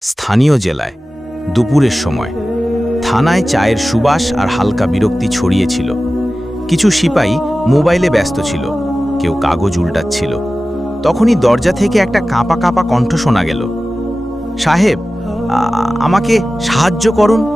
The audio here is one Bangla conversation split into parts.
স্থানীয় জেলায়। দুপুরের সময়। থানায় চায়ের সুবাস আর হালকা বিরক্তি ছড়িয়েছিল। কিছু সিপাই মোবাইলে ব্যস্ত ছিল। কেউ কাগজ উল্টাচ্ছিল। তখনই দরজা থেকে একটা কাঁপা কাঁপা কণ্ঠ শোনা গেল। সাহেব আমাকে সাহায্য করুন।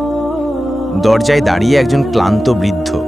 দরজায় দাঁড়িয়ে একজন ক্লান্ত বৃদ্ধ।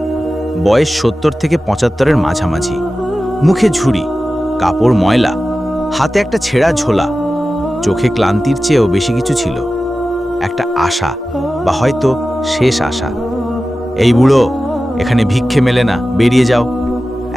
বয়স সত্তর থেকে পঁচাত্তরের মাঝামাঝি। মুখে ঝুড়ি, কাপড় ময়লা, হাতে একটা ছেঁড়া ঝোলা। চোখে ক্লান্তির চেয়েও বেশি কিছু ছিল। একটা আশা, বা হয়তো শেষ আশা। এই বুড়ো, এখানে ভিক্ষে মেলে না, বেরিয়ে যাও।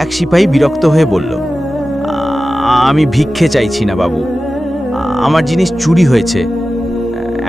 এক সিপাহী বিরক্ত হয়ে বলল, আমি ভিক্ষে চাইছি না বাবু। আমার জিনিস চুরি হয়েছে।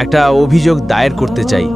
একটা অভিযোগ দায়ের করতে চাই।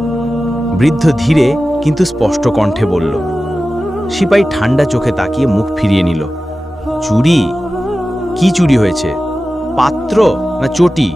বৃদ্ধ ধীরে, কিন্তু স্পষ্ট কণ্ঠে বলল, সিপাহী ঠান্ডা চোখে তাকিয়ে মুখ ফিরিয়ে নিল, চুরি? কি চুরি হয়েছে? পাত্র না চটি?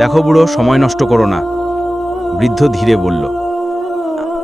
দেখো বুড়ো, সময় নষ্ট করো না। বৃদ্ধ ধীরে বলল,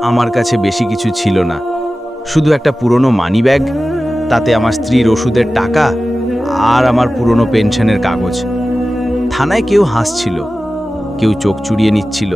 আমার কাছে বেশি কিছু ছিল না। শুধু একটা পুরনো মানি ব্যাগ তাতে আমার স্ত্রীর ওষুধের টাকা আর আমার পুরনো পেনশনের কাগজ। থানায় কেউ হাসছিল, কেউ চোখ চুড়িয়ে নিচ্ছিল,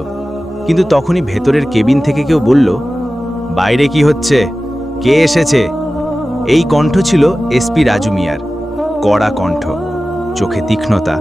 কিন্তু তখনই ভেতরের কেবিন থেকে কেউ বলল, বাইরে কি হচ্ছে? কে এসেছে? এই কণ্ঠ ছিল এসপি রাজু মিয়ার, কড়া কণ্ঠ। চোখে তীক্ষ্ণতা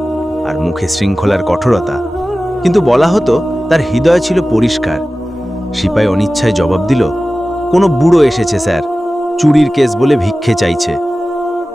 আর মুখে শৃঙ্খলার কঠোরতা। কিন্তু বলা হতো তার হৃদয় ছিল পরিষ্কার। সিপাই অনিচ্ছায় জবাব দিল, কোনো বুড়ো এসেছে, স্যার। চুরির কেস বলে ভিক্ষে চাইছে।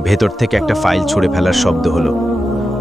ভেতর থেকে একটা ফাইল ছড়ে ফেলার শব্দ হলো,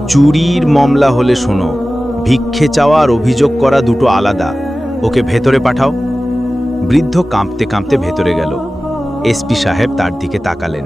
চুরির মামলা হলে শোনো, ভিক্ষে চাওয়া আর অভিযোগ করা দুটো আলাদা। ওকে ভেতরে পাঠাও। বৃদ্ধ কাঁপতে কাঁপতে ভেতরে গেল। এসপি সাহেব তার দিকে তাকালেন।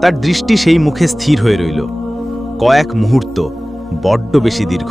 তার দৃষ্টি সেই মুখে স্থির হয়ে রইল। কয়েক মুহূর্ত, বড্ড বেশি দীর্ঘ।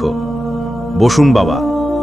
বসুন বাবা,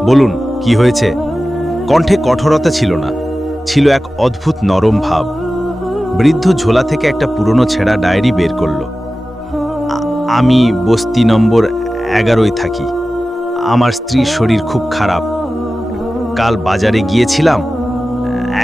বলুন, কি হয়েছে? কণ্ঠে কঠোরতা ছিল না, ছিল এক অদ্ভুত নরম ভাব। বৃদ্ধ ঝোলা থেকে একটা পুরনো ছেঁড়া ডায়েরি বের করল। আমি বস্তি নম্বর এগারোয় থাকি। আমার স্ত্রীর শরীর খুব খারাপ। কাল বাজারে গিয়েছিলাম,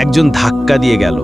একজন ধাক্কা দিয়ে গেল।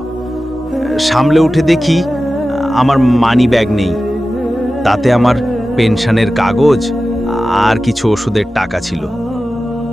সামলে উঠে দেখি, আমার মানি ব্যাগ নেই। তাতে আমার পেনশনের কাগজ, আর কিছু ওষুধের টাকা ছিল।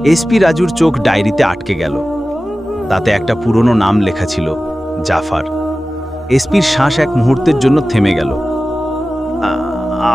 এসপি রাজুর চোখ ডায়েরিতে আটকে গেল। তাতে একটা পুরনো নাম লেখা ছিল, জাফার। এসপির শ্বাস এক মুহূর্তের জন্য থেমে গেল।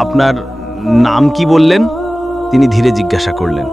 আপনার নাম কি বললেন? তিনি ধীরে জিজ্ঞাসা করলেন।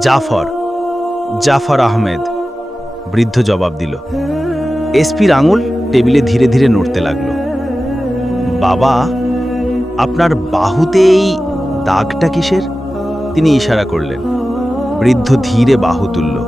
জাফর জাফর আহমেদ, বৃদ্ধ জবাব দিল। এসপির আঙুল টেবিলে ধীরে ধীরে নড়তে লাগল। বাবা আপনার বাহুতে এই দাগটা কিসের? তিনি ইশারা করলেন। বৃদ্ধ ধীরে বাহু তুলল।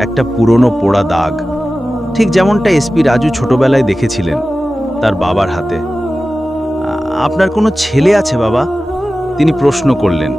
একটা পুরনো পোড়া দাগ। ঠিক যেমনটা এসপি রাজু ছোটবেলায় দেখেছিলেন তার বাবার হাতে। আপনার কোনো ছেলে আছে, বাবা? তিনি প্রশ্ন করলেন,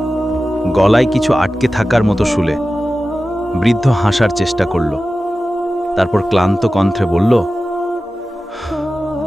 গলায় কিছু আটকে থাকার মতো শুলে। বৃদ্ধ হাসার চেষ্টা করল। তারপর ক্লান্ত কণ্ঠে বলল,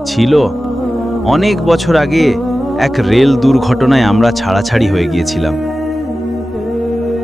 ছিল, অনেক বছর আগে এক রেল দুর্ঘটনায় আমরা ছাড়াছাড়ি হয়ে গিয়েছিলাম।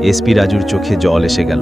এসপি রাজুর চোখে জল এসে গেল।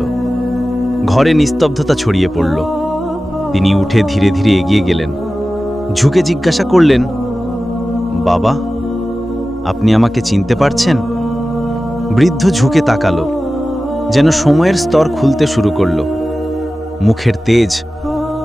ঘরে নিস্তব্ধতা ছড়িয়ে পড়ল। তিনি উঠে ধীরে ধীরে এগিয়ে গেলেন। ঝুঁকে জিজ্ঞাসা করলেন, বাবা, আপনি আমাকে চিনতে পারছেন? বৃদ্ধ ঝুঁকে তাকালো, যেন সময়ের স্তর খুলতে শুরু করল। মুখের তেজ,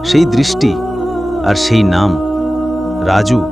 সেই দৃষ্টি আর সেই নাম। রাজু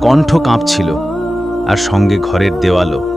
কণ্ঠ কাঁপছিল। আর সঙ্গে ঘরের দেওয়ালও।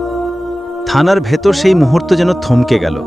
থানার ভেতর সেই মুহূর্ত যেন থমকে গেল।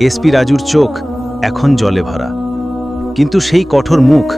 এসপি রাজুর চোখ এখন জলে ভরা। কিন্তু সেই কঠোর মুখ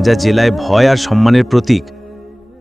যা জেলায় ভয় আর সম্মানের প্রতীক,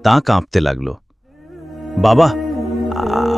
তা কাঁপতে লাগল। বাবা,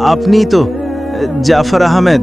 আপনিই তো, জাফর আহমেদ,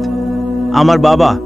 আমার বাবা।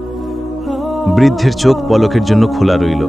বৃদ্ধের চোখ পলকের জন্য খোলা রইল।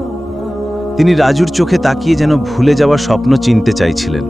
তিনি রাজুর চোখে তাকিয়ে যেন ভুলে যাওয়ার স্বপ্ন চিনতে চাইছিলেন।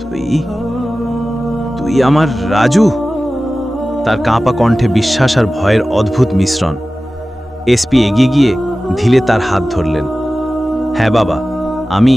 তুই তুই আমার রাজু? তার কাঁপা কণ্ঠে বিশ্বাস আর ভয়ের অদ্ভুত মিশ্রণ। এসপি এগিয়ে গিয়ে ধীরে তার হাত ধরলেন। হ্যাঁ বাবা, আমি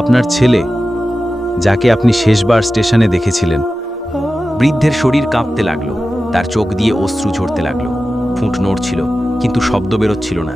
আপনার ছেলে, যাকে আপনি শেষবার স্টেশনে দেখেছিলেন। বৃদ্ধের শরীর কাঁপতে লাগল, তার চোখ দিয়ে অশ্রু ঝরতে লাগল। ফুঁট নড়ছিল, কিন্তু শব্দ বেরোচ্ছিল না।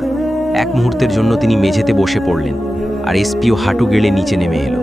এক মুহূর্তের জন্য তিনি মেঝেতে বসে পড়লেন, আর এসপিও হাঁটু গেড়ে নিচে নেমে এলো।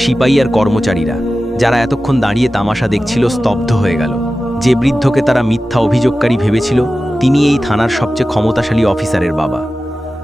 সিপাই আর কর্মচারীরা যারা এতক্ষণ দাঁড়িয়ে তামাশা দেখছিল স্তব্ধ হয়ে গেল। যে বৃদ্ধকে তারা মিথ্যা অভিযোগকারী ভেবেছিল, তিনি এই থানার সবচেয়ে ক্ষমতাশালী অফিসারের বাবা।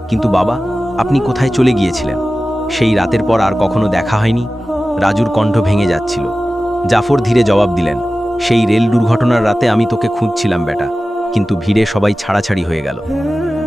কিন্তু বাবা, আপনি কোথায় চলে গিয়েছিলেন? সেই রাতের পর আর কখনো দেখা হয়নি। রাজুর কণ্ঠ ভেঙে যাচ্ছিল। জাফর ধীরে জবাব দিলেন, সেই রেল দুর্ঘটনার রাতে আমি তোকে খুঁজছিলাম, বেটা। কিন্তু ভিড়ে সবাই ছাড়াছাড়ি হয়ে গেল।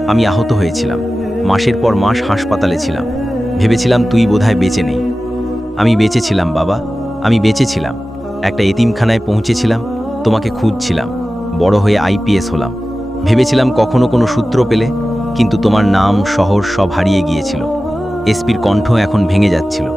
আমি আহত হয়েছিলাম। মাসের পর মাস হাসপাতালে ছিলাম। ভেবেছিলাম তুই বোধহয় বেঁচে নেই। আমি বেঁচেছিলাম বাবা। আমি বেঁচেছিলাম। একটা এতিমখানায় পৌঁছেছিলাম, তোমাকে খুঁজছিলাম, বড় হয়ে আইপিএস হলাম। ভেবেছিলাম কখনো কোনো সূত্র পেলে, কিন্তু তোমার নাম শহর সব হারিয়ে গিয়েছিল। এসপির কণ্ঠ এখন ভেঙে যাচ্ছিল।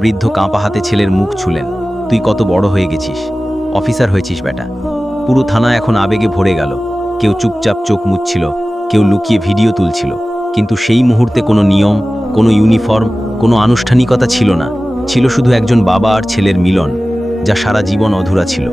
বৃদ্ধ কাঁপা হাতে ছেলের মুখ ছুলেন, তুই কত বড় হয়ে গেছিস। অফিসার হয়েছিস বেটা। পুরো থানা এখন আবেগে ভরে গেল। কেউ চুপচাপ চোখ মুচ্ছিল কেউ লুকিয়ে ভিডিও তুলছিল। কিন্তু সেই মুহূর্তে কোনো নিয়ম, কোনো ইউনিফর্ম, কোনো আনুষ্ঠানিকতা ছিল না। ছিল শুধু একজন বাবা আর ছেলের মিলন, যা সারা জীবন অধুরা ছিল।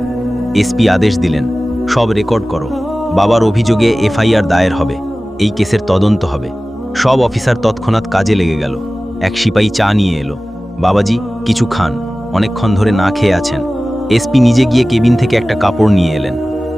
এসপি আদেশ দিলেন, সব রেকর্ড করো, বাবার অভিযোগে এফআইআর দায়ের হবে, এই কেসের তদন্ত হবে। সব অফিসার তৎক্ষণাৎ কাজে লেগে গেল। এক সিপাহী চা নিয়ে এলো। বাবাজি, কিছু খান, অনেকক্ষণ ধরে না খেয়ে আছেন। এসপি নিজে গিয়ে কেবিন থেকে একটা কাপড় নিয়ে এলেন,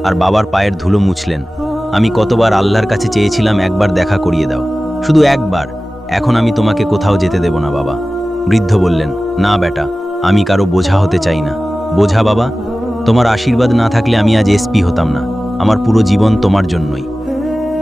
আর বাবার পায়ের ধুলো মুছলেন। আমি কতবার আল্লাহর কাছে চেয়েছিলাম একবার দেখা করিয়ে দাও। শুধু একবার, এখন আমি তোমাকে কোথাও যেতে দেব না, বাবা। বৃদ্ধ বললেন, না বেটা, আমি কারও বোঝা হতে চাই না। বোঝা বাবা, তোমার আশীর্বাদ না থাকলে আমি আজ এসপি হতাম না। আমার পুরো জীবন তোমার জন্যই।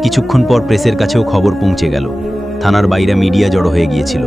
কিছুক্ষণ পর প্রেসের কাছেও খবর পৌঁছে গেল। থানার বাইরে মিডিয়া জড়ো হয়ে গিয়েছিল।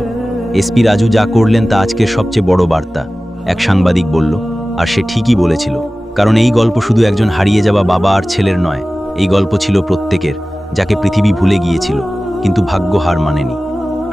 এসপি রাজু যা করলেন তা আজকের সবচেয়ে বড় বার্তা। এক সাংবাদিক বলল, আর সে ঠিকই বলেছিল, কারণ এই গল্প শুধু একজন হারিয়ে যাওয়া বাবা আর ছেলের নয়, এই গল্প ছিল প্রত্যেকের, যাকে পৃথিবী ভুলে গিয়েছিল, কিন্তু ভাগ্য হার মানেনি।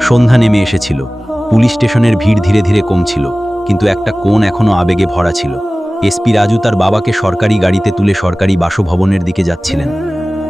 সন্ধ্যা নেমে এসেছিল। পুলিশ স্টেশনের ভিড় ধীরে ধীরে কমছিল, কিন্তু একটা কোণ এখনও আবেগে ভরা ছিল। এসপি রাজু তার বাবাকে সরকারি গাড়িতে তুলে সরকারি বাসভবনের দিকে যাচ্ছিলেন।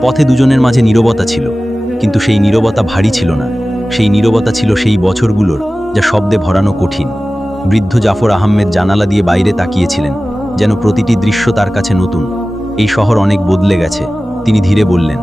পথে দুজনের মাঝে নীরবতা ছিল, কিন্তু সেই নীরবতা ভারী ছিল না। সেই নীরবতা ছিল সেই বছরগুলোর, যা শব্দে ভরানো কঠিন। বৃদ্ধ জাফর আহমেদ জানালা দিয়ে বাইরে তাকিয়েছিলেন, যেন প্রতিটি দৃশ্য তার কাছে নতুন। এই শহর অনেক বদলে গেছে, তিনি ধীরে বললেন,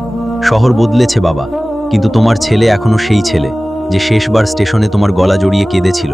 শহর বদলেছে বাবা, কিন্তু তোমার ছেলে এখনও সেই ছেলে। যে শেষবার স্টেশনে তোমার গলা জড়িয়ে কেঁদেছিল।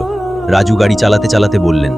রাজু গাড়ি চালাতে চালাতে বললেন,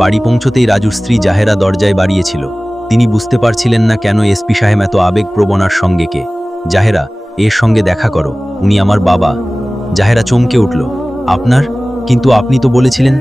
বাড়ি পৌঁছতেই রাজুর স্ত্রী জাহেরা দরজায় বাড়িয়েছিল। তিনি বুঝতে পারছিলেন না কেন এসপি সাহেব এত আবেগপ্রবণার সঙ্গে কে জাহেরা, এর সঙ্গে দেখা করো, উনি আমার বাবা জাহেরা চমকে উঠল, আপনার? কিন্তু আপনি তো বলেছিলেন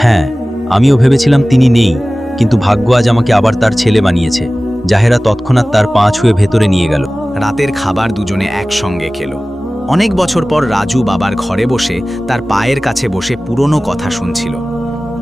হ্যাঁ আমিও ভেবেছিলাম তিনি নেই, কিন্তু ভাগ্য আজ আমাকে আবার তার ছেলে বানিয়েছে। জাহেরা তৎক্ষণাৎ তার পা ছুঁয়ে ভেতরে নিয়ে গেল। রাতের খাবার দুজনে একসঙ্গে খেলো। অনেক বছর পর রাজু বাবার ঘরে বসে তার পায়ের কাছে বসে পুরনো কথা শুনছিল।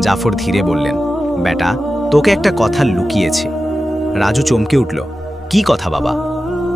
জাফর ধীরে বললেন, বেটা, তোকে একটা কথা লুকিয়েছে। রাজু চমকে উঠল, কি কথা বাবা?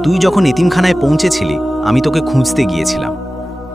তুই যখন এতিমখানায় পৌঁছেছিলি, আমি তোকে খুঁজতে গিয়েছিলাম।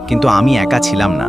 কিন্তু আমি একা ছিলাম না,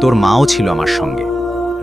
তোর মাও ছিল আমার সঙ্গে।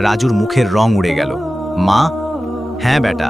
রাজুর মুখের রং উড়ে গেল, মা? হ্যাঁ বেটা,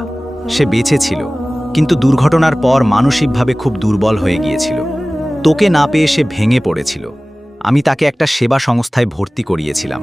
সে বেঁচে ছিল, কিন্তু দুর্ঘটনার পর মানসিকভাবে খুব দুর্বল হয়ে গিয়েছিল। তোকে না পেয়ে সে ভেঙে পড়েছিল। আমি তাকে একটা সেবা সংস্থায় ভর্তি করিয়েছিলাম,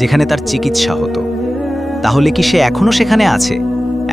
যেখানে তার চিকিৎসা হতো। তাহলে কি সে এখনও সেখানে আছে?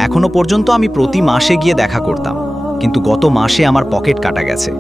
এখনও পর্যন্ত আমি প্রতি মাসে গিয়ে দেখা করতাম, কিন্তু গত মাসে আমার পকেট কাটা গেছে,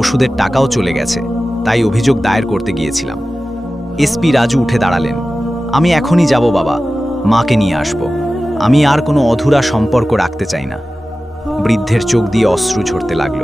ওষুধের টাকাও চলে গেছে, তাই অভিযোগ দায়ের করতে গিয়েছিলাম। এসপি রাজু উঠে দাঁড়ালেন, আমি এখনই যাব বাবা, মাকে নিয়ে আসব। আমি আর কোনো অধুরা সম্পর্ক রাখতে চাই না। বৃদ্ধের চোখ দিয়ে অশ্রু ঝরতে লাগল।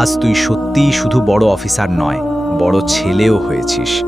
আজ তুই সত্যিই শুধু বড় অফিসার নয়, বড় ছেলেও হয়েছিস।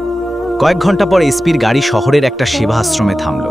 কয়েক ঘণ্টা পর এসপির গাড়ি শহরের একটা সেবা আশ্রমে থামল।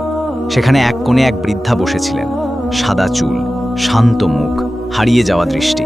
সেখানে এক কোণে এক বৃদ্ধা বসেছিলেন, সাদা চুল, শান্ত মুখ, হারিয়ে যাওয়া দৃষ্টি।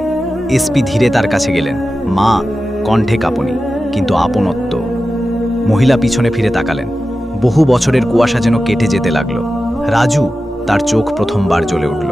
এসপি ধীরে তার কাছে গেলেন, মা, কণ্ঠে কাঁপনি, কিন্তু আপনত্ব। মহিলা পিছনে ফিরে তাকালেন। বহু বছরের কুয়াশা যেন কেটে যেতে লাগল। রাজু, তার চোখ প্রথমবার জ্বলে উঠল।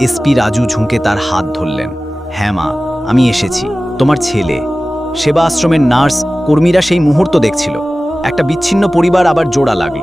এসপি রাজু ঝুঁকে তার হাত ধরলেন হ্যাঁ মা আমি এসেছি, তোমার ছেলে। সেবা আশ্রমের নার্স, কর্মীরা সেই মুহূর্ত দেখছিল। একটা বিচ্ছিন্ন পরিবার আবার জোড়া লাগল।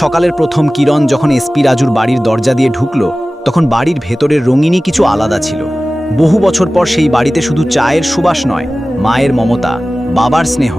সকালের প্রথম কিরণ যখন এসপি রাজুর বাড়ির দরজা দিয়ে ঢুকলো, তখন বাড়ির ভেতরের রঙিনই কিছু আলাদা ছিল। বহু বছর পর সেই বাড়িতে শুধু চায়ের সুবাস নয়, মায়ের মমতা, বাবার স্নেহ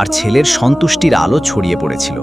আর ছেলের সন্তুষ্টির আলো ছড়িয়ে পড়েছিল।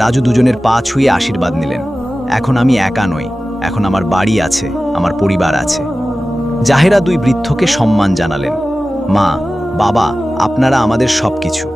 রাজু দুজনের পা ছুঁয়ে আশীর্বাদ নিলেন। এখন আমি একা নই, এখন আমার বাড়ি আছে, আমার পরিবার আছে। জাহেরা দুই বৃদ্ধকে সম্মান জানালেন। মা, বাবা, আপনারা আমাদের সবকিছু।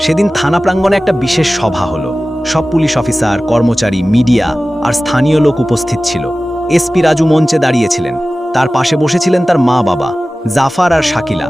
সেদিন থানা প্রাঙ্গণে একটা বিশেষ সভা হলো। সব পুলিশ অফিসার, কর্মচারী, মিডিয়া আর স্থানীয় লোক উপস্থিত ছিল। এসপি রাজু মঞ্চে দাঁড়িয়েছিলেন। তার পাশে বসেছিলেন তার মা, বাবা, জাফার আর শাকিলা।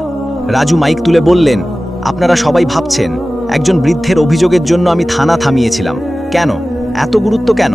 রাজু মাইক তুলে বললেন, আপনারা সবাই ভাবছেন, একজন বৃদ্ধের অভিযোগের জন্য আমি থানা থামিয়েছিলাম। কেন? এত গুরুত্ব কেন?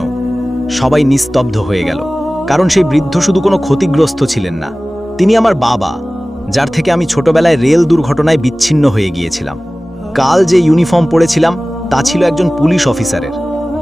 সবাই নিস্তব্ধ হয়ে গেল। কারণ সেই বৃদ্ধ শুধু কোনো ক্ষতিগ্রস্ত ছিলেন না। তিনি আমার বাবা, যার থেকে আমি ছোটবেলায় রেল দুর্ঘটনায় বিচ্ছিন্ন হয়ে গিয়েছিলাম। কাল যে ইউনিফর্ম পরেছিলাম, তা ছিল একজন পুলিশ অফিসারের।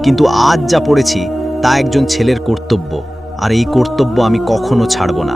কিন্তু আজ যা পড়েছি তা একজন ছেলের কর্তব্য, আর এই কর্তব্য আমি কখনো ছাড়ব না।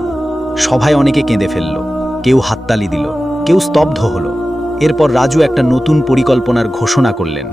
সভায় অনেকে কেঁদে ফেলল, কেউ হাততালি দিল, কেউ স্তব্ধ হলো। এরপর রাজু একটা নতুন পরিকল্পনার ঘোষণা করলেন।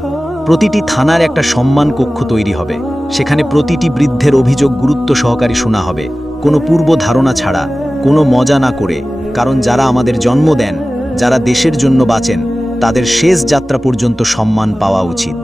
প্রতিটি থানার একটা সম্মান কক্ষ তৈরি হবে। সেখানে প্রতিটি বৃদ্ধের অভিযোগ গুরুত্ব সহকারী শোনা হবে। কোনো পূর্ব ধারণা ছাড়া কোনো মজা না করে, কারণ যারা আমাদের জন্ম দেন, যারা দেশের জন্য বাঁচেন, তাদের শেষ যাত্রা পর্যন্ত সম্মান পাওয়া উচিত।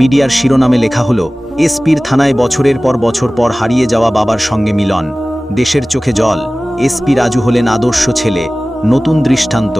মিডিয়ার শিরোনামে লেখা হলো, এসপির থানায় বছরের পর বছর পর হারিয়ে যাওয়া বাবার সঙ্গে মিলন। দেশের চোখে জল, এসপি রাজু হলেন আদর্শ ছেলে, নতুন দৃষ্টান্ত,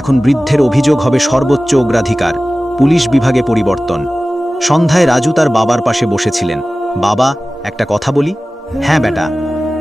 এখন বৃদ্ধের অভিযোগ হবে সর্বোচ্চ অগ্রাধিকার, পুলিশ বিভাগে পরিবর্তন। সন্ধ্যায় রাজু তার বাবার পাশে বসেছিলেন। বাবা, একটা কথা বলি? হ্যাঁ বেটা।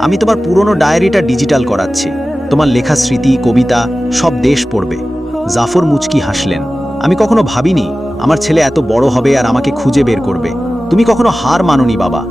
আমি তোমার পুরনো ডায়েরিটা ডিজিটাল করাচ্ছি। তোমার লেখা স্মৃতি, কবিতা, সব দেশ পড়বে। জাফর মুচকি হাসলেন, আমি কখনো ভাবিনি আমার ছেলে এত বড় হবে আর আমাকে খুঁজে বের করবে। তুমি কখনো হার মাননি বাবা।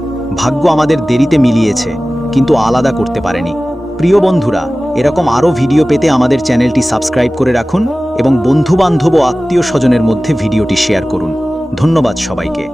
ভাগ্য আমাদের দেরিতে মিলিয়েছে, কিন্তু আলাদা করতে পারেনি। প্রিয় বন্ধুরা, এরকম আরও ভিডিও পেতে আমাদের চ্যানেলটি সাবস্ক্রাইব করে রাখুন এবং বন্ধুবান্ধব ও আত্মীয় স্বজনের মধ্যে ভিডিওটি শেয়ার করুন। ধন্যবাদ সবাইকে।